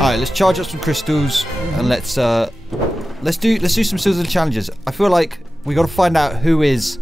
right, let's charge up some crystals and let's uh, let's do let's do some silver challenges. I feel like we got to find out who is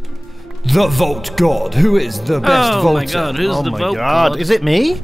the Vault God. Who is the best oh vaulter? my god, who's oh the my vote god, god? is it me?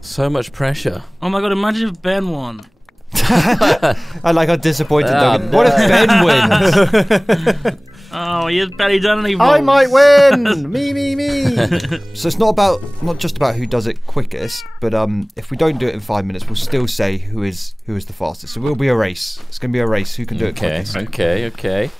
So much pressure. Oh my god, imagine if Ben won. I like how disappointed. Ah, Logan. What if Ben wins? Oh, he has barely done any I might win! me, me, me! So it's not about not just about who does it quickest, but um, if we don't do it in five minutes, we'll still say who is who is the fastest. So it will be a race. It's gonna be a race. Who can do it Okay, quickest? okay, okay.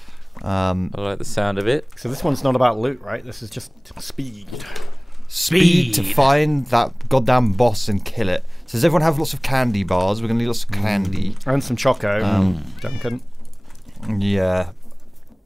Um, I like the sound of it. so this one's not about loot, right? This is just speed. speed to find that goddamn boss and kill it. So does everyone have lots of candy bars? We're gonna need lots of candy. And some choco. Um, Duncan. Yeah.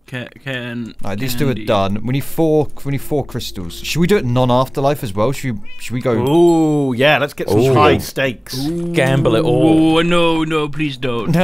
Can, can, Right, these two are Candy. done. We need four. We need four crystals. Should we do it non-afterlife as well? Should we? Should we go? Ooh, yeah, let's get some Ooh. high stakes. Gamble it all. Oh, no, no, please don't.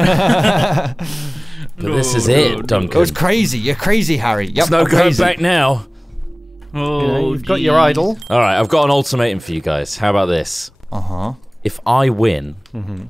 But this is No, it, no, no. Duncan. Oh, it's crazy. You're crazy, Harry. Yep, There's no I'm going crazy. back now. Oh, You know, you've got your idol. All right, I've got an ultimatum for you guys. How about this? Uh huh. If I win, Mm-hmm.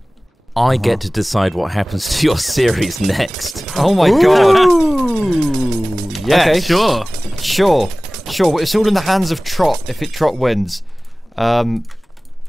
I get to decide what happens to your series next. Oh my god. Ooh, yes. Okay. Sure. Sure. Sure. It's all in the hands of Trott. If it Trott wins. Um.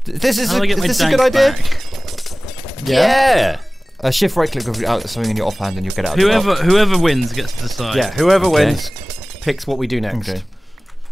This is, How do a, I get is this a good idea? back? Yeah. Uh, shift right click with out something in your offhand and you'll get out. Whoever box. whoever wins gets to decide. Yeah, whoever Okay. wins picks what we do next. Okay.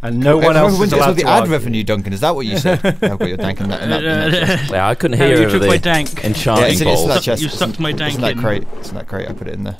And no one Whoever else wins is gets all allowed the to ad argue. revenue, Duncan. Is that what you said? I've got your dank in that. In that, in that chest. Yeah, I couldn't Harry, hear you over took my the dank. Yeah, it's in, it's that chest. You sucked my It's Isn't that in. crate. It's in that crate. I put it in there.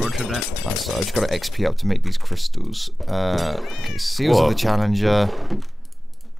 Roger that. That's, I've just got to XP up to make these crystals. Uh, okay, seals Whoa. of the challenger.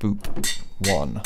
Boop. One.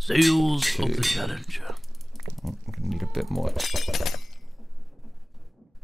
Seals of the Challenger. Oh, I'm gonna need a bit more.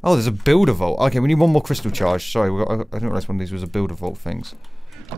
Oh, there's a builder vault. Okay, we need one more crystal charge. Sorry, we got, I I didn't realize one of these was a builder vault things.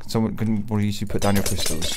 Someone can one of you two put down your crystals.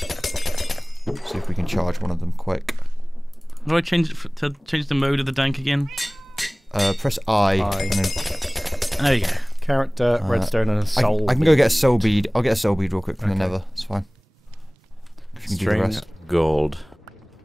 See if we can charge one of them quick. Do I change it for, to change the mode of the dank again? Uh, press I. I. And then There you go. Carrot, dirt, redstone, and a I, soul. I can go get a soul bead. I'll get a soul bead real quick from the Okay. nether. It's fine. If you can do the String rest. gold.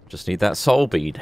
Just need that soul bead.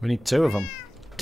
We need two of them.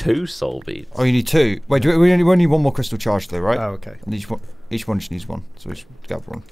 Two soul beads. Oh, you need two. Wait, do we, we only, we only need one more crystal charge though, right? Oh, okay. And each one, each one just needs one. So we should grab one.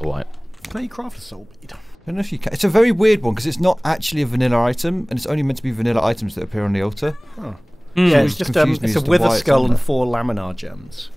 Alright. Can you craft a soul bead? I don't know if you can. It's a very weird one because it's not actually a vanilla item, and it's only meant to be vanilla items that appear on the altar. Mm. Yeah, it's just um, it's a as wither why it's skull and four larimar gems.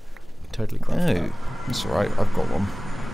Totally craft Oh, that. that's alright. I've got one.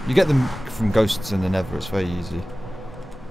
You get them from ghosts in the nether. It's very easy.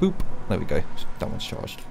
Boop. There we go. That one's charged.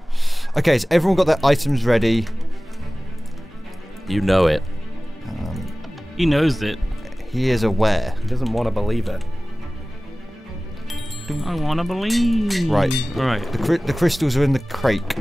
Okay, so everyone got their items ready. You know it. Um, He knows it. he is aware. He doesn't want to believe it. I wanna believe. Right. Right. The, cri- the crystals are in the crate.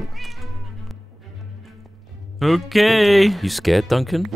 Okay. You scared, Duncan?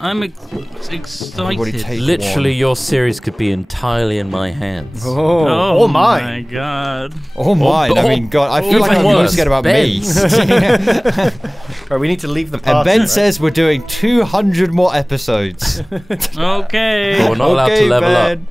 I'm ex- excited. Literally, one. your series could be entirely in my hands. Oh, oh oh my! my god. Oh mine! I oh, mean, God, I feel like I'm more scared about me. Right, we need to leave the party. and. Ben right? says we're doing 200 more episodes. Okay. But we're not allowed to Okay, level Ben.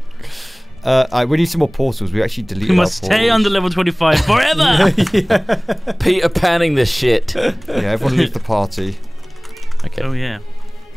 Uh, alright, we need some more portals. We actually deleted We our must stay under level 25 forever. Peter Panning this shit. Yeah, everyone leave the party. Okay. oh yeah.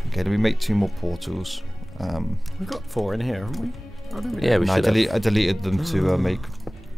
Okay, then we make two more portals. Um, We've got four in here, haven't we? I don't Yeah, we and I, should have. I deleted them to uh, make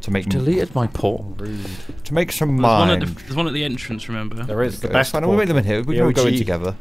to make Deleted my port. Rude. To make some There's one, at mind. the, there's one at the entrance, remember? There is the Okay, best. fine, we'll make them in here. We can all go in together.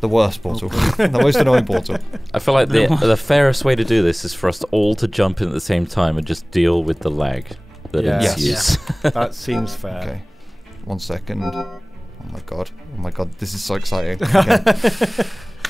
The worst portal, oh, the most annoying portal. I feel like the the fairest way to do this is for us all to jump in at the same time and just deal with the lag that Yeah. ensues. Yes. that seems fair. Okay, one second. Oh my god! Oh my god! This is so exciting.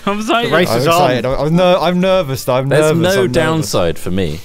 I'm sorry. The race I'm is excited. on. I'm, I'm, ner- I'm nervous. I'm There's nervous. no I'm nervous. downside for me.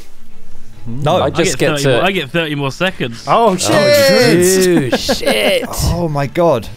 No. I I just get, get 30 to. more, I get 30 more seconds. Oh, oh shit! Oh, shit! Oh my god.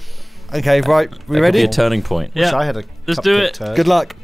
Okay, right. We That could be ready? a turning point. Wish Yeah. I had a Let's do it. turd. Good luck.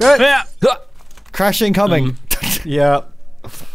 Yeah. Crashing coming. Mm. Yeah.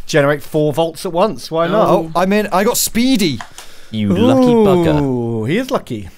Generate four volts at once. Why not? Oh, oh I mean. I got speedy. You lucky bugger. Ooh, he is lucky.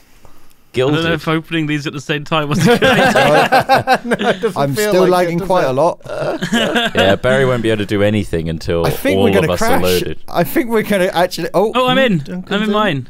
I don't know Guilty. if opening these at the same time was a good idea. I'm feel still like lagging does quite it? a lot. yeah, Barry won't be able to do anything until I think all we're gonna of us are crash. loaded. I think we're gonna actually. Oh. Oh, I'm in. Duncan's I'm in in. mine.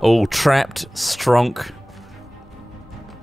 Oh, trapped, strunk.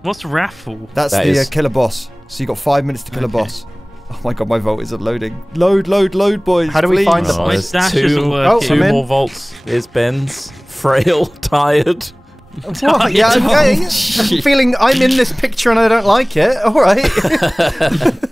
What's raffle? That's That the uh, killer boss. So you got five minutes to kill a boss. Oh my god, my vault isn't loading. Load, load, load, boys. How do we please. find the- Oh, My there's stash two, isn't working. Oh, two more vaults. Here's Ben's. Frail, tired. What? Yeah, I'm, I'm feeling I'm in this picture and I don't like it. All right.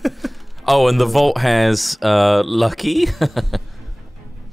Oh, and the vault has uh, Lucky.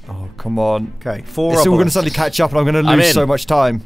Oh, come on. okay, four. It's all going to suddenly catch up and I'm going to I'm lose in. so much time.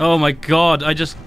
Oh my god! I just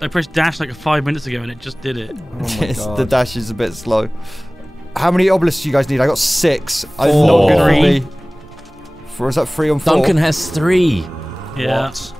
I pressed dash like five minutes ago and it just did it. Oh my It's- the dash is a bit slow. How many obelisks do you guys need? I got six. I'm Four. not good for Three. Four, is that three on four? Duncan has three. Yeah. What?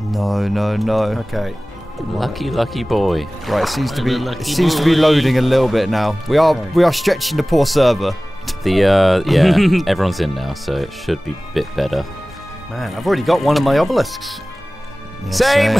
No, no, no. Okay. Lucky, lucky boy. Right, it seems to be it lucky seems to be loading a little bit now. We are Okay. we are stretching the poor server. The uh, yeah, everyone's in now, so it should be a bit better. Man, I've already got one of my obelisks. Yeah, Same.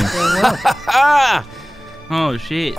Ah! Oh shit!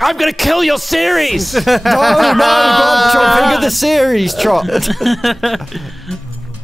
I'm gonna kill your series. no, no, God, Trott, think of the series, Trott.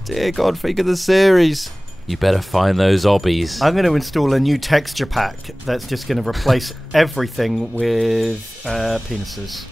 Dear God, think of the series. You better find those obbies. I'm going to install a new texture pack that's just going to replace everything with uh, penises.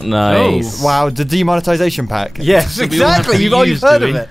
nice. Oh, Wow, the demonetization pack. Yes, we all have exactly. You've, you've heard do of it.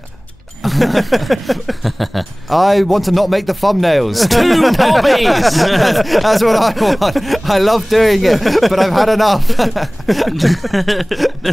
I want to not make the thumbnails. Two obbies. That's what I want. I love doing it, but I've had enough. the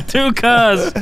two cars.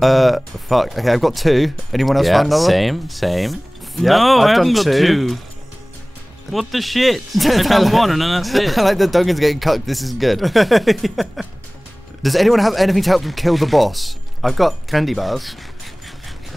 uh, fuck. Okay, I've got two. Anyone else yeah, found another? same, same. Yeah, no, I've I haven't done got two. two. What the shit? I found one and then that's it. I like that Duncan's getting cucked. This is good. Does anyone have anything to help them kill the boss? I've got candy bars.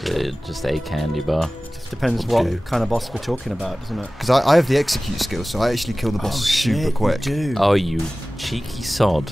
Uh, just a candy bar. Just depends Okay. what kind of boss we're talking about, doesn't it? Because I, I have the execute skill, so I actually kill the boss super quick. Do. Oh, you cheeky sod.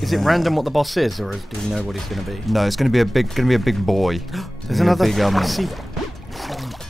Is it random what the boss is, or is, do we know what he's going to be? No, it's gonna be a big, gonna be a big boy. There's another. a big, um, I see.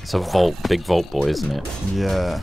It's a vault, big vault boy, isn't it? Yeah.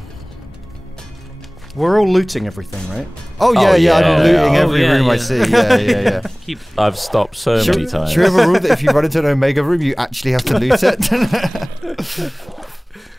We're all looting everything, right? Oh yeah, Oh, yeah. I'm yeah. looting Oh, every yeah, room I see. Yeah, yeah, yeah. Keep. I've stopped so Should, many times. should we have a rule that if you run into an Omega room, you actually have to loot it?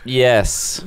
Yes.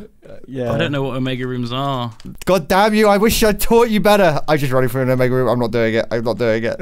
Yeah. I don't know what Omega rooms are. God damn you! I wish I taught you better. I'm just running through an Omega room. I'm not doing it. I'm not doing it.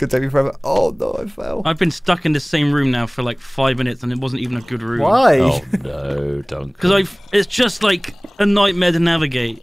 Could take me forever. Oh no, I fell. I've been stuck in the same room now for like five minutes and it wasn't even a good room. Why? Oh no, Duncan. Because I've—it's just like a nightmare to navigate.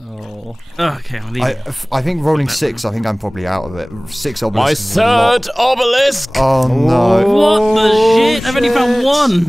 Oh. Okay, I'm I, leaving. f- I think rolling six. I think I'm probably out of it. Six My obelisks. is a lot. third obelisk. Oh no. what the oh, shit? I've only found one.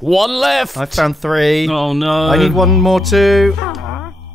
One left. I found three. Oh no. I need one more too.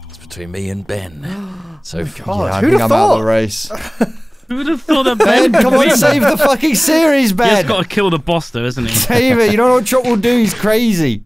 It's between me and Ben. So God, Yeah, I who'd think have I'm out of the race. Who would have thought that Ben, Ben? come on, save the fucking series, Ben. He's got to kill the boss though, isn't he? Save it. You don't know what Trott will do. He's crazy.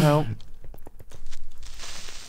No.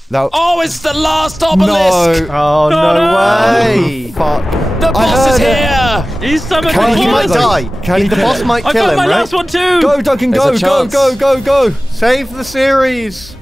No. Oh, it's the last obelisk. No. Oh, no, no. way. Fuck. The boss is heard it. here. He's so much Can he you might kill die. him? Can he the kill boss him? might I kill found him, my last one too. Go, Duncan. Go, go, go, go, go. Save the series.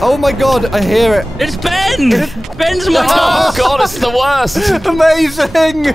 Oh my god, I hear it. It's Ben. Ben's my Oh boss. God, it's the worst. Amazing.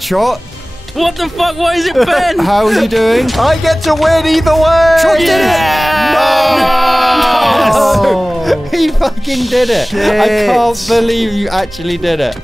Trott, What the fuck? Why is it Ben? how are you doing? I get to win either way. Trott did Oh. it! He fucking did it! I can't believe you actually did it.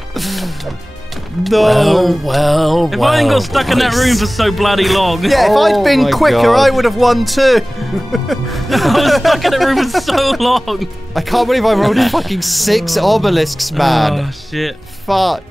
Well, No. well, If well. I hadn't got stuck in that room for so bloody long, Yeah, if Oh I'd been quicker, God. I would have won too. I was stuck in that room for so long. I can't believe I rolled fucking six obelisks, oh, man. Oh shit. Fuck.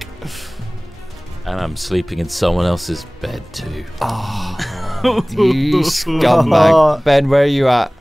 And I'm sleeping in someone else's bed too. Ah, you scumbag. Ben, where are you at?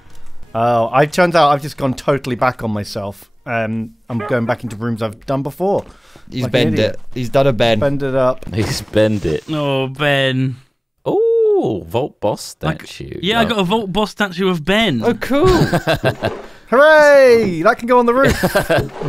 Oh, I turns out I've just gone totally back on myself. Um, I'm going back into rooms I've done before. He's Like bend it. He's done a bend. Bend it up. He's bend it. Oh Ben. Oh, Vault Boss Like- statue. Yeah, I got a Vault Boss statue of Ben. Oh, cool. Hooray! That can go on the roof.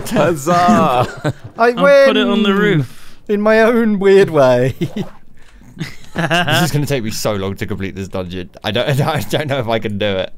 Huzzah! I I'll win. put it on the roof. in my own weird way. this is going to take me so long to complete this dungeon. I don't, I don't know if I can do it.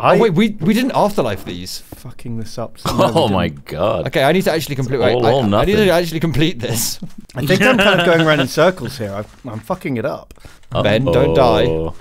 I oh, wait, we, we didn't afterlife these. fucking this up. so no, oh didn't. my God. Okay, I need to actually complete. wait, all I, or I need to actually complete this. I think I'm kind of going around in circles here. I've, I'm fucking it up. Ben, don't die. Uh-oh.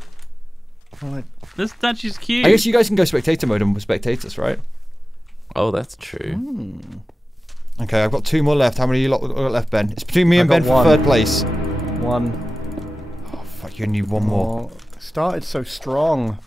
Well, This statue's cute. I guess you guys can go spectator mode and spectate us, right? Oh, that's true. Hmm. Okay, I've got two more left. How many you lot got left, Ben? It's between me and got Ben for third place. one Oh, fuck, you need one more. more. Started so strong.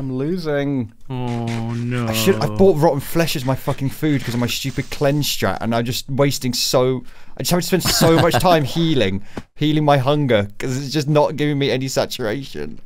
Oh, and I'm losing. Oh no. I should. I bought rotten flesh as my fucking food because of my stupid cleanse strat, and I'm just wasting so. I just have to spend so much time healing, healing my hunger because it's just not giving me any saturation.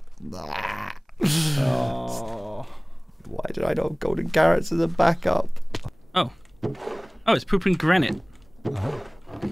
Oh. Why did I not have golden carrots as a backup? Oh. Oh, it's pooping granite. Uh-huh.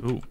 Cool.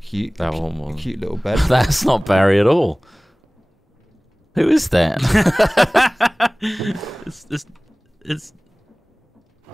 Cute, That one was. cute little bed. That's not Barry at all. Who is that? It's it's it's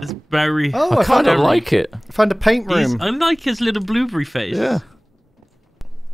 it's Barry. Oh, I I kind of like it. I found a paint He's- room. I like his little blueberry face.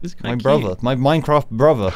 It's My quite brother, my Minecraft brother.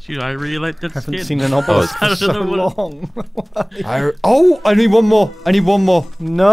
Cute. I really like that haven't skin. seen an obelisk I for don't so know long. I, oh, I need one more. I need one more. no!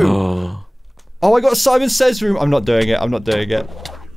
Oh, Oh, I got Simon Says room. I'm not doing it. I'm not doing it.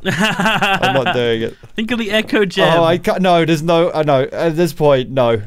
I'm not doing it. Think of the echo oh, gem. Oh, I can't. No, there's no. Uh, I know. At this point, no.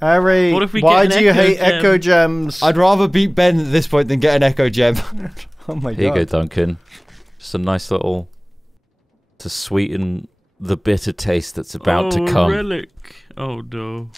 Harry, What if we why get do you echo hate gem? echo gems? I'd rather beat Ben at this point than get an Echo Gem. oh my here you go. Duncan. Just a nice little to sweeten the bitter taste that's about oh, to come. relic. Oh no.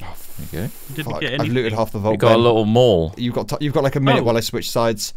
There you go. Didn't Fuck, get I've looted half the vault. We got a little mall. You've got. T- you've got like a minute Oh. while I switch sides.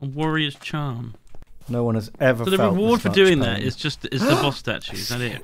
A warrior's charm. No one has ever So the felt reward this for doing that pain. is just is the boss statue. Is that it?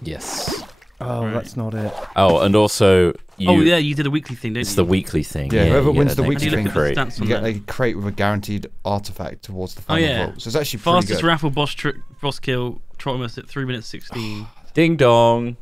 Yes. Oh, Right. that's not it. Oh, and also you. oh yeah, you did a weekly thing, didn't It's you? It's the weekly thing. Yeah, whoever you wins get the weekly extra you thing at the crate. stats You on get that? a crate with a guaranteed artifact towards the Oh, final yeah. vault. So it's actually pretty Fastest good. raffle boss tri- boss kill. Trotimus at three minutes sixteen. Ding dong.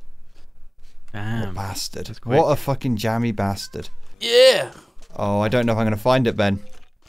Damn. bastard. That's quick. What a fucking jammy bastard. Yeah. Oh, I don't know if I'm going to find it, Ben.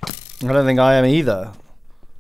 I don't think I am either.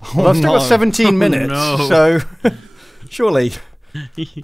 Oh, Well, I've still no. got 17 Oh, minutes, no. so surely,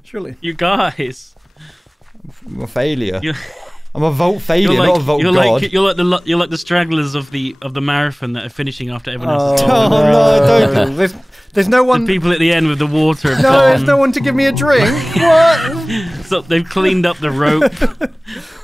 surely. you guys. I'm a failure. You- I'm a vote failure, You're not a like, vote you're god. like you're like the you're like the stragglers of the of the marathon that are finishing after everyone else. has Oh, oh gone. no, don't- There's, there's no one. The one. people at the end with the water. have No, there's gone. no one to give me a drink. what? So they've cleaned up the rope.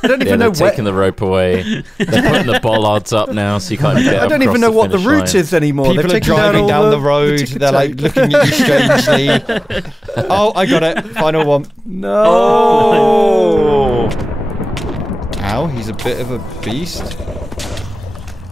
I don't Yeah, even they're know where. taking the rope away. They're putting the bollards up now, so you can't get I don't even know the what the route line. is anymore. People They've are taken driving all down the, the road. ticket They're like looking at you strangely. oh, I got it. Final one. No. Oh. Ow, he's a bit of a beast.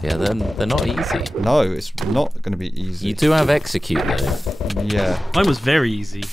Yeah, they're, they're not easy. No, it's not going to be easy. You do have execute though. Yeah. Mine was very easy.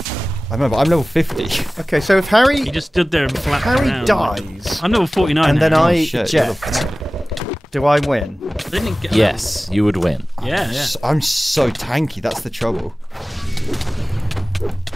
I remember, I'm level 50. Okay, so if Harry He just stood there and flapped Harry around. dies, I'm level 49 and then. I Oh, eject, do I win? I didn't get Yes, you would win. Yeah, yeah. S- I'm so tanky, that's the trouble.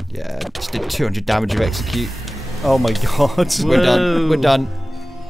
Yeah, just did 200 damage of execute. Oh my god. We're done. We're done.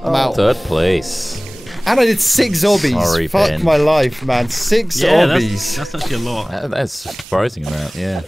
I'm oh. out. Third place. And I did six zombies. Sorry, Fuck Ben. my life, man. Six Yeah, zombies. that's, that's actually a lot. That, that's a surprising amount. Yeah.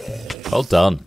Well done.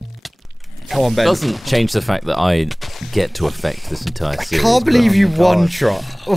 Come on, Ben. Doesn't change the fact that I get to affect this entire series. I can't believe you one shot.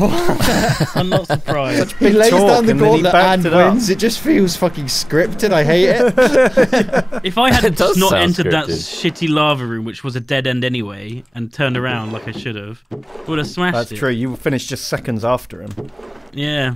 I'm not surprised. He lays talk down the and gauntlet backed and it wins. It just feels fucking scripted. I hate it. If I had It just not sound entered that shitty lava room, which was a dead end anyway, and turned around like I should have, would have smashed That's it. true. You finished just seconds after him. Yeah.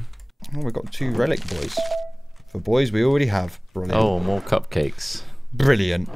oh, we've got two relic boys. For boys, we already have. Brilliant. Oh, more cupcakes. Brilliant.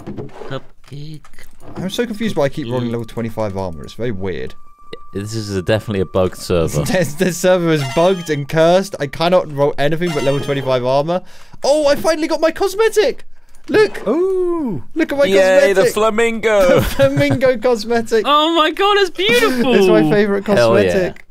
Cupcake. I'm so confused why I keep rolling level 25 armor. It's very weird. This is a, definitely a bugged server. This, this server is bugged and cursed. I cannot roll anything but level 25 armor. Oh, I finally got my cosmetic. Look, Ooh. look at my Yay, the cosmetic. flamingo! Flamingo cosmetic. Oh my god, it's beautiful! It's my favorite Hell yeah. cosmetic.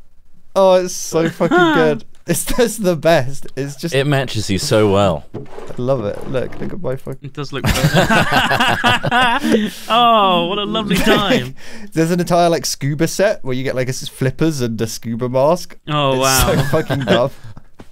Oh, it's so fucking good. It's just the best. It's just it matches you so well. I love it. Look, look at my fucking. It does look. oh, what a lovely time! There's an entire like scuba set where you get like a flippers and a scuba mask. Oh it's wow! so fucking dumb.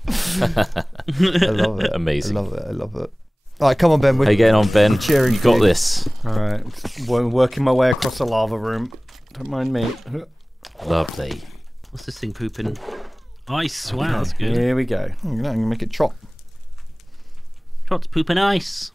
I love it. Amazing. I love it. I love it. All right, come on, Ben. How you We're, getting on, Ben? cheering You got you. this. All right. Wo- Working my way across the lava room. Don't mind me. Lovely. What's this thing pooping? Ice. Wow, that's good. Here we go. I'm gonna, I'm gonna make it chop. Trott's pooping ice.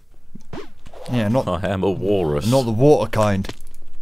Yeah, not I am a walrus. not the water kind.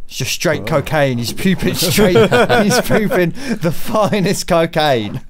It's just straight oh. cocaine. He's pooping straight. he's pooping the finest cocaine.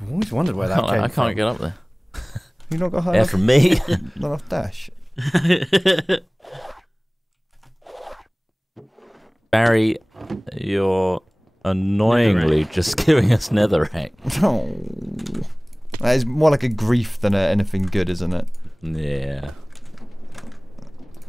I've always wondered where that can't, came I can't from. get up there. You not got high Yeah, enough, from me. not enough dash. Barry, you're annoyingly just giving us netherrack. Oh, that is more like a grief than a, anything good, isn't it? Yeah.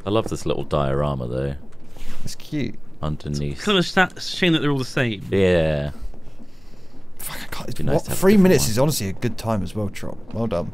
I love this little diorama though, It's cute. underneath. kind of sta- shame that they're all the same. Yeah. Fuck, I can't, nice what, to have a three minutes one. is honestly a good time as well, Trott. Well done.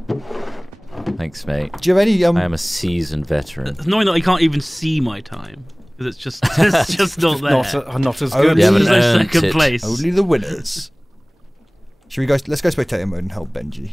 Thanks, mate. Do you have any um? I am a seasoned veteran. It's annoying that I can't even see my time because it's just it's just not there. Not, a, not as good. yeah, There's but no earned second it. place. Only the winners. Should we go? Let's go spectator mode and help Benji.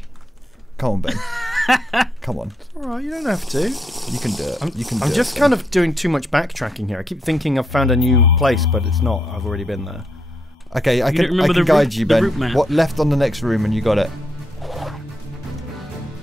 Come on, Ben. Come on, All right, you don't have to. you can do it. I'm, you can. I'm do just it, kind of doing too much backtracking here. I keep thinking I've found a new place, but it's not. I've already been there. Okay, I You can. don't remember I can the guide route- you, the Ben. route map? What left on the next room, and you got it.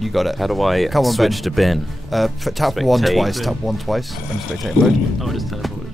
You got it. How do I Come on, switch to Ben? Uh, f- tap one Spectator. twice. Tap one twice. And spectator mode. Oh, I just teleported.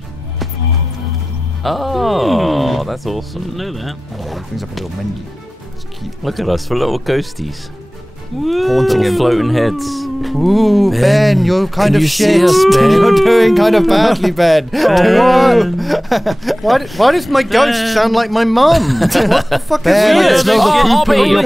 Oh, that's Didn't awesome. know that. Oh, it brings up a little menu. It's cute. Look at us, we're little ghosties. Haunting Little floating heads. Ooh, Ben, Ben, you're kind can of you see shit. us, Ben? You're doing kind of badly, Ben. Um, Why, do, why does my ghost Ben. sound like my mum? what the fuck Ben, is it's this? not Oh, the I'll be- people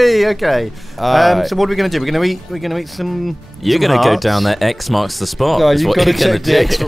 in I'll the be- I'll be- house. Hey, okay. Um, Alright. so what are we gonna do? We're gonna eat. We're gonna eat some. You're gonna go down there. X marks the spot. No, is you've got to check the do. extra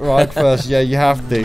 right first. Yeah, you have to.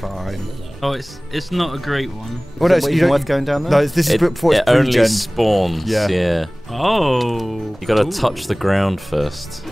Fine. Oh, it's it's not a great one. Well, no, Is you don't- worth going down there? no, this is It, before it it's only pre-gen. spawns. Yeah. Yeah. Oh. You gotta touch the ground first.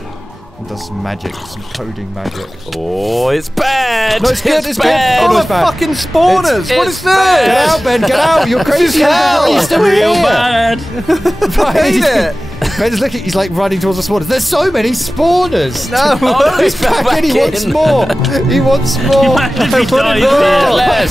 It does some magic, some coding magic. Oh, it's bad. No, it's good, it's good. bad. Oh, no, Oh, it's bad. fucking spawners! It's- what it's is bad. Get out, Ben! Get out! You're crazy! hell. You're still Real here. bad. I hate it. Ben's looking. He's like running towards the spawners. There's so many spawners. No. Oh, He's back, back in. He wants more. He wants more. Imagine if he dies more. here. Lad.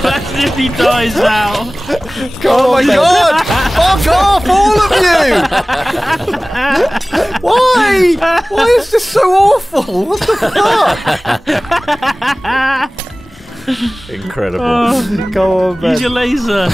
Imagine if he dies now. Come Oh my god! Fuck off, all of you! Why? Why is this so awful? What the fuck? Incredible. Oh, Go on, use your Ben. laser.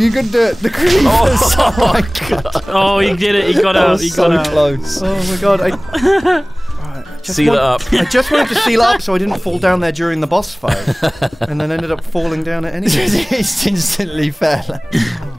You can do it. The creepers. Oh, oh my god. Oh, he did it. He got That out. was He so got out. close. Oh my god! I, just Seal it up. I just wanted to seal it up so I didn't fall down there during the boss fight, and then ended up falling down at any. He's instantly fell. Oh,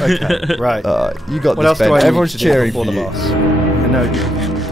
Okay, right. Uh, you got what this, else Ben. do I Everyone's cheering for the you. boss? I know.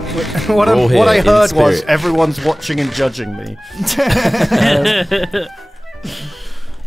What, I, what I heard was everyone's watching and judging me.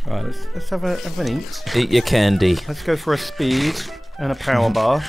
Right, let's, let's have, a, have an eat. Eat your candy. Let's go for a speed and a power bar.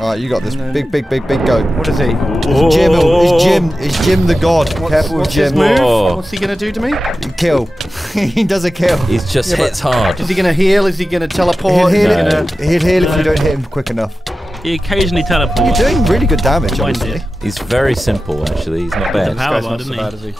All right, you got this. Then- Big, big, big, big go. What is he? It's Jim. Oh. It's Jim. It's Jim the God. What's, Careful with what's his move? Whoa. What's he gonna do to me? Kill. he does a kill. He just Yeah, hits hard. Is he gonna heal? Is he gonna He'll teleport? heal, Is he it. gonna- He'll heal if you don't hit him quick enough. He occasionally teleports. You're doing really good damage, Mind honestly. it. He's very simple, actually. He's not He's a bad. power This guy's bar, not didn't so he? bad, is he?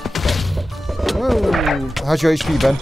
Whoa, How's your HP, Ben?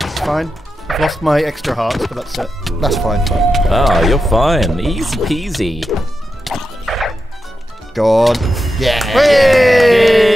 it's fine. I've lost my extra hearts, but that's it. That's fine. Ah, you're fine. Easy peasy. God. on. Yeah.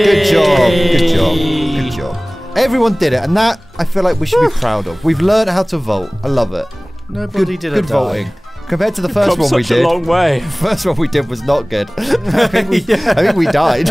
Good job. Good job. Good job. Everyone did it, and that I feel like we should be proud of. We've learned how to vault. I love it. Nobody Good, did good a die. vaulting. Compared to the first Come one we did such a long way. first one we did was not good. I think we, I think we died.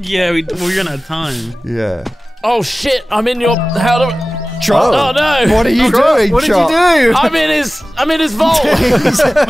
Yeah, we, we ran out of time. yeah. Oh shit! I'm in your. How do? Trott. Oh no! What are you Trott, doing, What did Trott? you do? I'm in his. I'm in his vault. But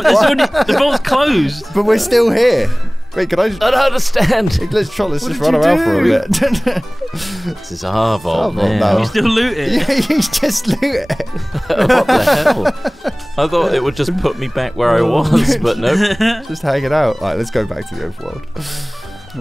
there's already, the vault's closed. But we're still here. Wait, can I? Just, I don't understand. Let's Trott. Let's What just run you around for a bit. This is our vault Our vault now. now. You still loot it. yeah, he's just loot it. what the hell? I thought it would just put me back where I was, but nope. Just hanging out. All right, let's go back to the overworld.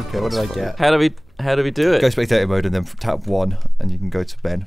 Okay, what did I get? How do we? How do we do it? Go spectator mode and then tap one, and you can go to Ben.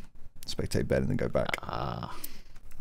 Spectate Ben and then go back. Ah,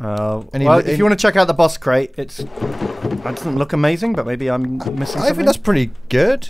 Uh, Any- well, any- if you want to check out the boss crate, it's it doesn't look amazing, but maybe I'm missing something. I something. think that's pretty good.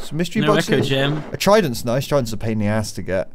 Some mystery No boxes. echo gem. A trident's nice. Trident's a pain in the ass to get.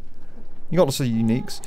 You got lots of uniques.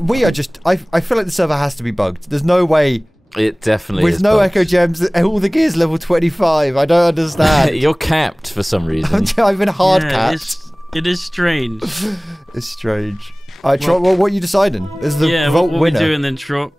We are just. I, I feel like the server has to be bugged. There's no way. it definitely with is no bugged. echo gems, all the gears level 25. I don't understand. You're capped for some reason. I've been hard yeah, capped. It is strange. It's strange. All right, Trott, what, what are you deciding? Is the yeah, vote what, what winner? we doing then, Trott?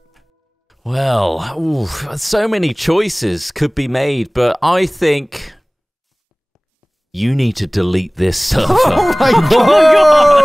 Well, ooh, so many choices could be made, but I think you need to delete this server. Oh my Oh god!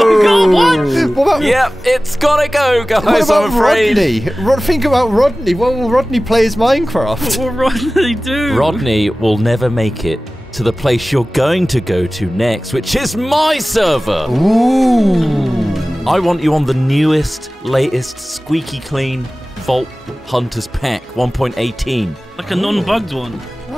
Oh god, what? What about, yep, it's gotta go, guys. what about I'm afraid. Rodney? Rod, think about Rodney. What will Rodney play as Minecraft? What will Rodney do? Rodney will never make it to the place you're going to go to next, which is my server. Ooh. I want you on the newest, latest, squeaky clean Vault Hunters Pack 1.18. Like a non-bugged one. All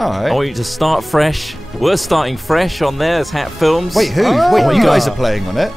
I right. want you to start fresh. We're starting fresh on there as Hat Films. Wait, who? Oh. Wait, you guys Ah. are playing on it?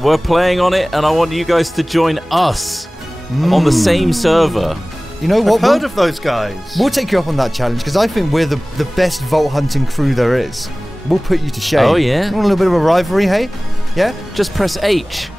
We're playing on it, and I want you guys to join us on the same server. You know what? I've heard We'll, of those guys. we'll take you up on that challenge because I think we're the the best vault hunting crew there is. We'll put you to shame. Oh, yeah? You want a little bit of a rivalry, hey? Yeah. Just press H.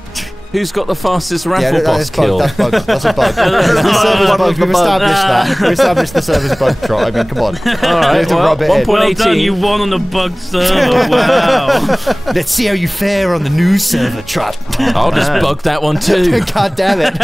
Who's got the fastest raffle yeah, that- boss that's kill? bug. That's bug. That's a bug. the server's bugged. We've established that. We've established the server's bug, Trott. I mean, come on. All right, We well, rub it in. one point- Well done, 1.18. you won on the bugged server. Wow. Let's see how you fare on the new server, Trott. I'll just bug that one too. God damn it.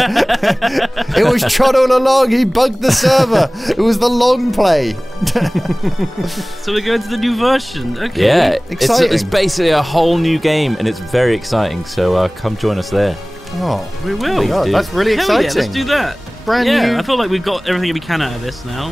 it was Trott all along. He bugged the server. It was the long play. so we're going to the new version. Okay. Yeah, it's, Exciting. it's basically a whole new game, and it's very exciting. So uh, come join us there. Oh. We will. Please that's really Hell yeah, exciting. let's do that. Brand yeah, new. I feel like we've got everything we can out of this now,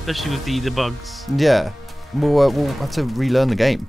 especially with the, the bugs. Yeah. We'll, uh, we'll have to relearn the game.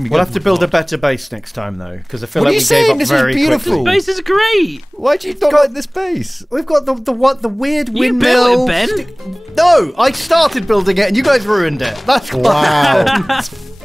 It's gonna be We'll good. have to build a better base next time, though, because I feel What are like you we saying? gave up This was very beautiful. quickly. Space is great. Why'd you not like this base? We've got the the what the weird You windmill. built it, Ben. sti- no, I started building it and you guys ruined it. That's Wow.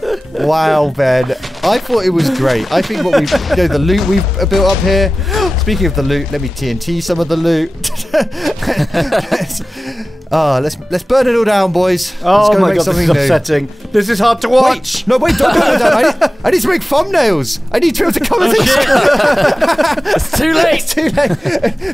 wow, Ben. I thought it was great. I think what we've, you know, the loot we've built up here. Speaking of the loot, let me TNT some of the loot. let's, ah, let's let's burn it all down, boys. Oh let's go my make god, this something is new. upsetting. This is hard to watch. Wait, no, wait, don't burn it down. I need, I need to make thumbnails. I need to be able to comment. It's too late. It's too late.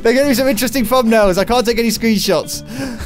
They're going to be some interesting thumbnails. I can't take any screenshots.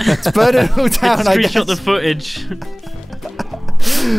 Let's burn it all down. I guess. The footage.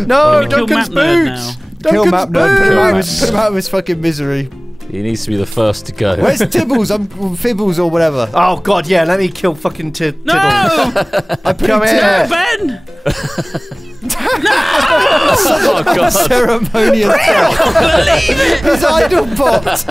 No, We kill Duncan's Map Nerd boots. now. Kill Duncan's Map Nerd. Put him, out of boots. his, put him out of his fucking misery. He needs to be the first to go. Where's Tibbles? I'm Fibbles or whatever. Oh god, yeah. Let me kill fucking Tid. No, I put Come him here. no, Ben. oh god. ceremonious death. His idol popped.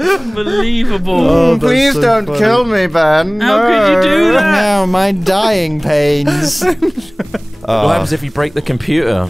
Unbelievable. Oh, mm, Please so don't funny. kill me, Ben. How could you do that? Now my dying pains. What happens if you break the computer?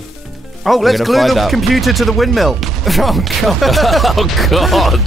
Oh, let's glue the out. computer to the windmill. oh god. Oh god.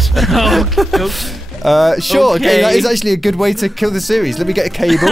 Oh, Uh, sure. Okay. Okay. that is actually a good way to kill the series. Let me get a cable,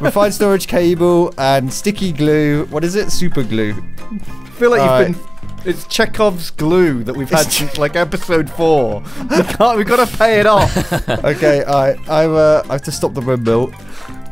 refined storage cable, and sticky glue. What is it? Super glue. I feel like Alright. you've been. It's Chekhov's glue that we've had It's- since like episode four. We can't. We've got to pay it off. Okay. I I'm uh, I have to stop the windmill.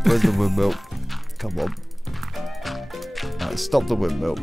Where's the windmill? Come on. Alright, stop the windmill.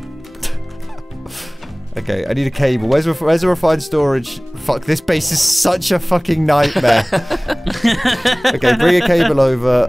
Okay, I need a cable. Where's, where's the refined storage? Fuck, this base is such a fucking nightmare. okay, bring a cable over.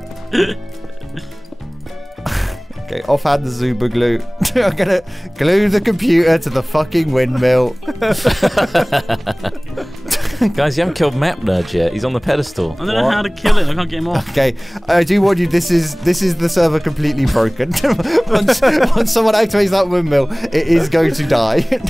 Okay, offhand the Zuba glue. I'm gonna glue the computer to the fucking windmill. Guys, you haven't killed Map Nerd yet. He's on the pedestal. I don't know how to kill him. I can't get him off. Okay, I do warn you. This is this is the server completely broken. once, once someone activates that windmill, it is going to die.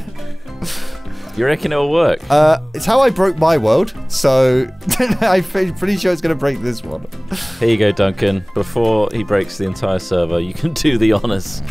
You reckon it'll work? uh, it's how I broke my world, so I'm pretty sure it's going to break this one. Here you go, Duncan. Before he breaks the entire server, you can do the honors.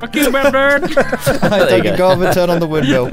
Fuck you, Map Nerd. I There you don't go. go over and turn on the windmill.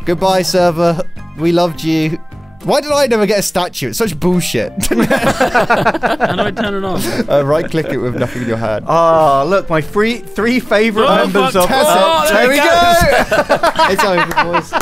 Goodbye, server. We loved you. Why did I never get a statue? It's such bullshit. How do I turn it on? uh, right click it with nothing in your hand. Ah, look, my free three favorite Oh, members fuck, of. Tess Oh, it. there we go. it's over, boys.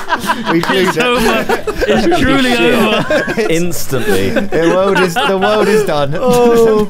We glued It's it. over. It's truly over. Instantly. The world is the world is done. oh,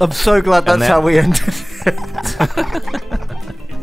I'm so glad that's And how we ended.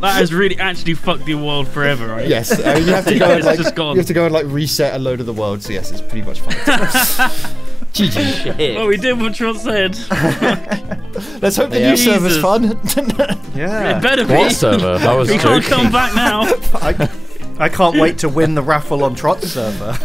That has really actually fucked the world forever, right? Yes, I mean, you have to go Yeah, and like just gone. you have to go and like reset a load of the world. So yes, it's pretty much fine. GG. Well, we did what Trott said. Let's hope the Yeah. new server's Jesus. fun. It Yeah. better be. What server? That was We can't joking. come back now. I, I can't wait to win the raffle on Trott's server.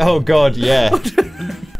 Oh god, yeah.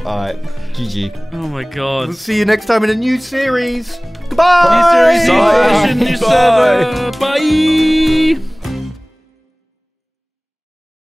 Alright, GG. Oh my god. we'll see you next time in a new series. Goodbye. New series, new version, new Bye. server. Bye.